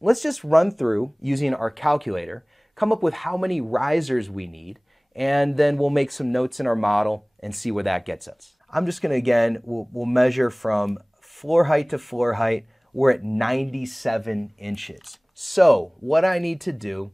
let's just run through using our calculator, come up with how many risers we need, and then we'll make some notes in our model and see where that gets us. I'm just gonna, again, we'll, we'll measure from floor height to floor height. We're at 97 inches. So what I need to do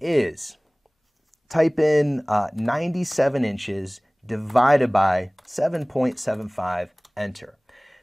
is type in uh, 97 inches divided by 7.75, enter.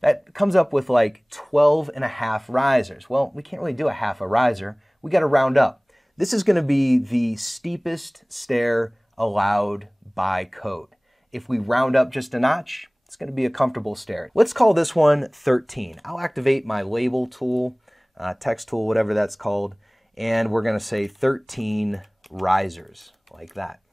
That comes up with like 12 and a half risers. Well, we can't really do a half a riser. We got to round up. This is going to be the steepest stair allowed by code. If we round up just a notch, it's going to be a comfortable stair. Let's call this one 13. I'll activate my label tool, uh, text tool, whatever that's called, and we're going to say 13 risers, like that.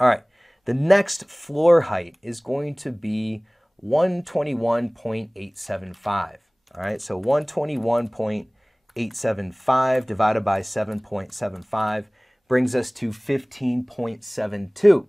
All right, the next floor height is going to be 121.875. All right, so 121.875 divided by 7.75 brings us to 15.72.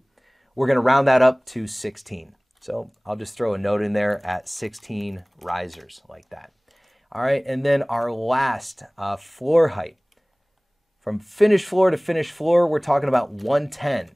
We're going to round that up to 16. So I'll just throw a note in there at 16 risers like that. All right, and then our last uh, floor height. From finished floor to finished floor, we're talking about 110.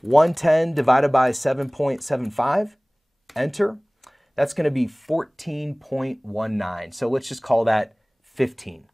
110 divided by 7.75, enter. That's going to be 14.19. So let's just call that 15.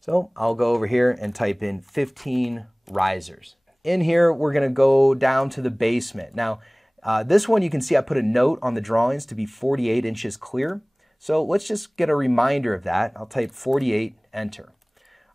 So I'll go over here and type in 15 risers. In here, we're going to go down to the basement. Now, uh, this one you can see I put a note on the drawings to be 48 inches clear. So let's just get a reminder of that. I'll type 48, enter.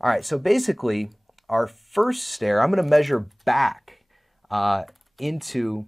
All right, so basically our first stair, I'm going to measure back uh, into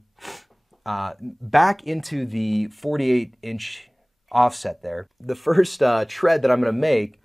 uh, back into the 48 inch offset there. The first uh, tread that I'm going to make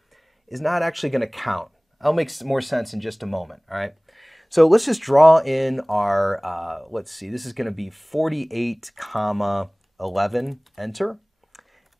is not actually going to count. That'll make more sense in just a moment. All right. So let's just draw in our, uh, let's see, this is going to be 48 comma 11, enter.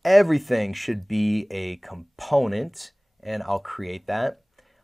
Everything should be a component and I'll create that.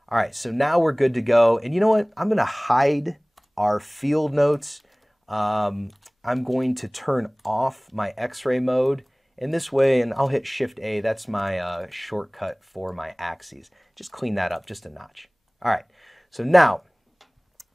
All right, so now we're good to go. And you know what? I'm going to hide our field notes. Um, I'm going to turn off my x-ray mode in this way, and I'll hit Shift A. That's my uh, shortcut for my axes. Just clean that up just a notch. All right, so now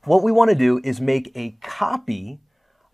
what we want to do is make a copy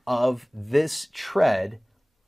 of this tread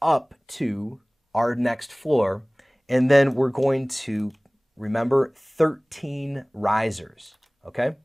up to our next floor, and then we're going to remember 13 risers, okay?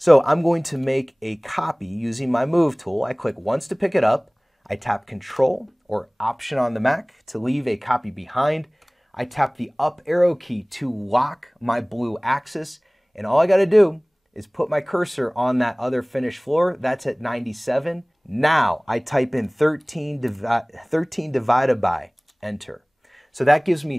So I'm going to make a copy using my move tool. I click once to pick it up. I tap control or option on the Mac to leave a copy behind. I tap the up arrow key to lock my blue axis. And all I gotta do is put my cursor on that other finished floor. That's at 97. Now I type in 13, divi 13 divided by, enter. So that gives me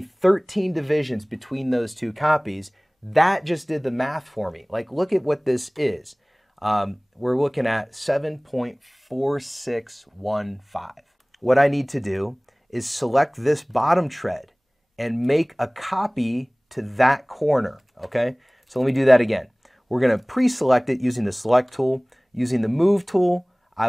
13 divisions between those two copies. That just did the math for me. Like, look at what this is. Um, we're looking at 7.4615. What I need to do is select this bottom tread and make a copy to that corner, okay? So let me do that again. We're gonna pre-select it using the select tool. Using the move tool, I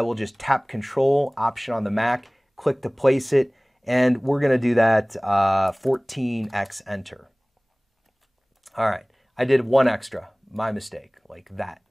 will just tap control, option on the Mac, click to place it, and we're going to do that uh, 14x enter. All right, I did one extra, my mistake, like that.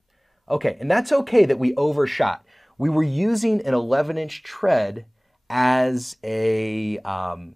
Okay, and that's okay that we overshot. We were using an 11 inch tread as a, um,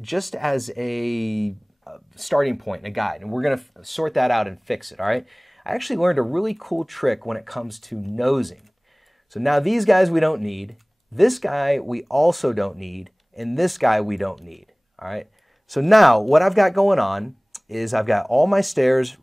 just as a uh, starting point and a guide, and we're gonna sort that out and fix it, all right? I actually learned a really cool trick when it comes to nosing. So now these guys we don't need, this guy we also don't need, and this guy we don't need, all right? So now what I've got going on is I've got all my stairs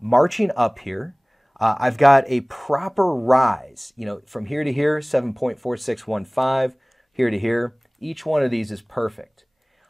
marching up here. Uh, I've got a proper rise, you know, from here to here, 7.4615, here to here. Each one of these is perfect.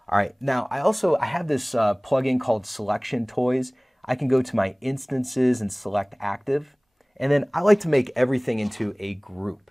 All right, now I also, I have this uh, plugin called Selection Toys. I can go to my instances and select active. And then I like to make everything into a group.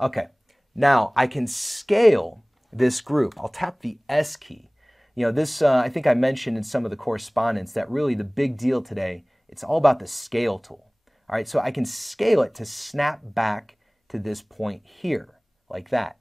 Okay, now I can scale this group. I'll tap the S key. You know, this, uh, I think I mentioned in some of the correspondence that really the big deal today, it's all about the scale tool. All right, so I can scale it to snap back to this point here, like that.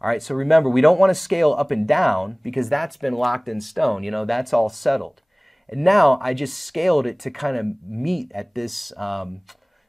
All right, so remember, we don't want to scale up and down because that's been locked in stone. You know, that's all settled. And now I just scaled it to kind of meet at this, um,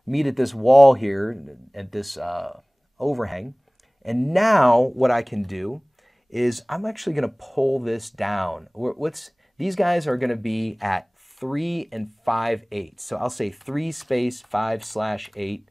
meet at this wall here, at this uh, overhang. And now what I can do is I'm actually going to pull this down. What's These guys are going to be at 3 and 5 eighths. So I'll say 3 space 5 slash 8,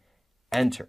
enter.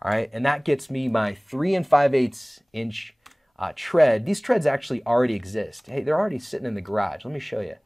All right, and that gets me my 3 and 5 eighths inch uh, tread. These treads actually already exist. Hey, they're already sitting in the garage. Let me show you.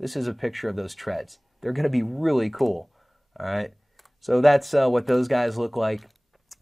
This is a picture of those treads. They're going to be really cool. All right, so that's uh, what those guys look like.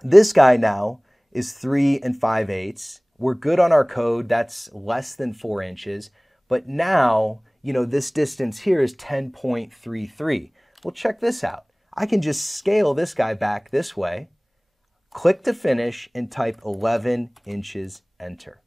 This guy now is 3 and 5 eighths. We're good on our code. That's less than 4 inches. But now, you know, this distance here is 10.33. Well, check this out. I can just scale this guy back this way, click to finish, and type 11 inches, enter.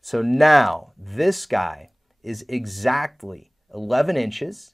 So now this guy is exactly 11 inches.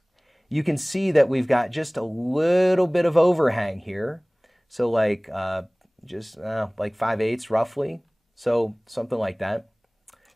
You can see that we've got just a little bit of overhang here. So like uh, just uh, like 5 eighths roughly. So something like that.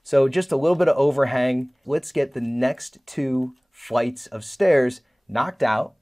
So just a little bit of overhang. Let's get the next two flights of stairs knocked out.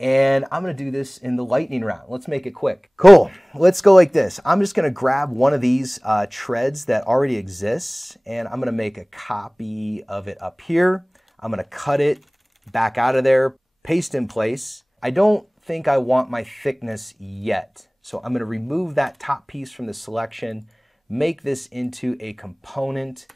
And I'm gonna do this in the lightning round. Let's make it quick. Cool, let's go like this. I'm just gonna grab one of these uh, treads that already exists and I'm gonna make a copy of it up here. I'm gonna cut it back out of there, paste in place. I don't think I want my thickness yet. So I'm gonna remove that top piece from the selection, make this into a component,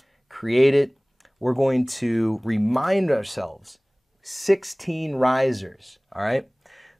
create it. We're going to remind ourselves 16 risers, all right?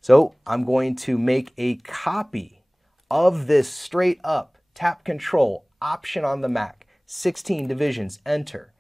So I'm going to make a copy of this straight up, tap control, option on the Mac, 16 divisions, enter.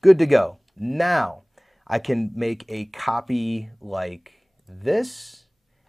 Good to go. Now I can make a copy like this.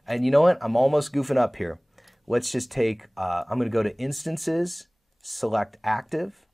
And you know what? I'm almost goofing up here. Let's just take, uh, I'm gonna go to instances, select active,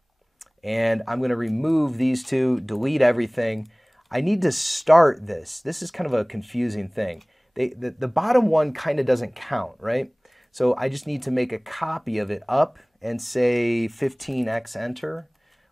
and I'm gonna remove these two, delete everything. I need to start this. This is kind of a confusing thing. They, the, the bottom one kind of doesn't count, right? So I just need to make a copy of it up and say 15x enter,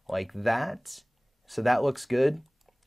like that. So that looks good.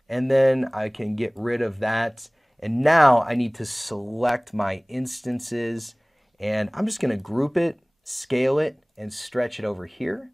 And then I can get rid of that. And now I need to select my instances and I'm just gonna group it, scale it, and stretch it over here.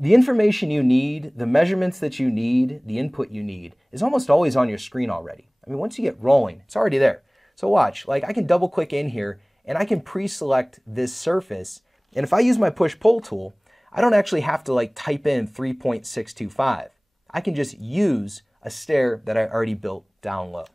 The information you need, the measurements that you need, the input you need is almost always on your screen already. I mean, once you get rolling, it's already there. So watch, like I can double click in here and I can pre-select this surface. And if I use my push-pull tool, I don't actually have to like type in 3.625. I can just use a stair that I already built down low.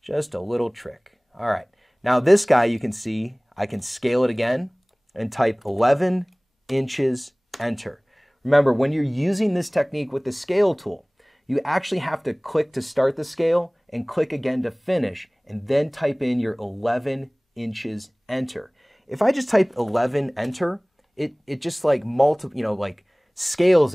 Just a little trick. All right, now this guy you can see I can scale it again and type 11 inches, enter. Remember, when you're using this technique with the scale tool, you actually have to click to start the scale and click again to finish, and then type in your 11 inches, enter. If I just type 11, enter, it, it just like multi, you know, like scales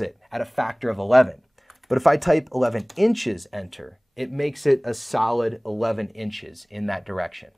it at a factor of 11. But if I type 11 inches, enter, it makes it a solid 11 inches in that direction.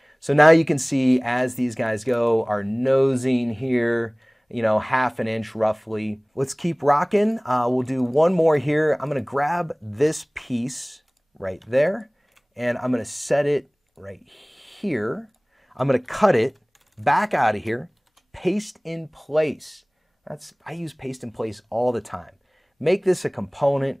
So now you can see as these guys go, are nosing here, you know, half an inch roughly. Let's keep rocking. Uh, we'll do one more here. I'm gonna grab this piece right there and I'm gonna set it right here. I'm gonna cut it back out of here, paste in place. That's, I use paste in place all the time. Make this a component,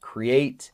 create,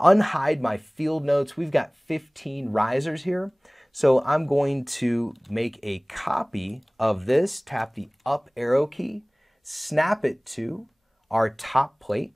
unhide my field notes. We've got 15 risers here. So I'm going to make a copy of this, tap the up arrow key, snap it to our top plate,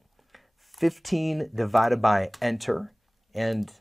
15 divided by enter, and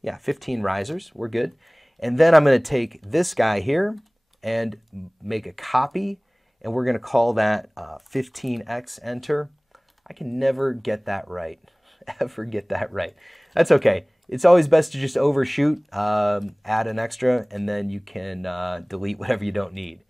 yeah, 15 risers, we're good. And then I'm gonna take this guy here and make a copy, and we're gonna call that uh, 15x enter. I can never get that right, ever get that right. That's okay it's always best to just overshoot, um, add an extra, and then you can uh, delete whatever you don't need.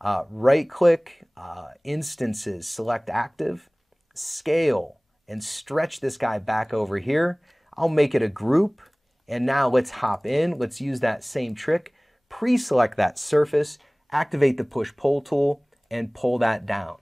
Uh, right click, uh, instances, select active, scale, and stretch this guy back over here. I'll make it a group, and now let's hop in. Let's use that same trick. Pre-select that surface, activate the push-pull tool, and pull that down.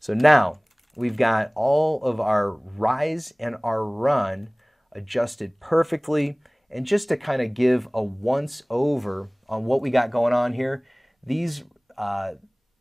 So now we've got all of our rise and our run adjusted perfectly. And just to kind of give a once over on what we got going on here, these, uh,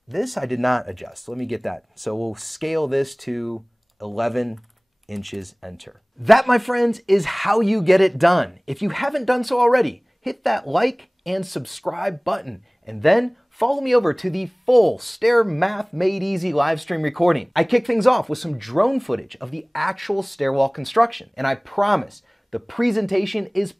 this I did not adjust. Let me get that. So we'll scale this to 11 inches, enter. That, my friends, is how you get it done. If you haven't done so already, hit that like and subscribe button, and then follow me over to the full Stair Math Made Easy live stream recording. I kick things off with some drone footage of the actual stairwell construction, and I promise the presentation is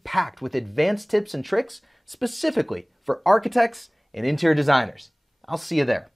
packed with advanced tips and tricks specifically for architects and interior designers. I'll see you there.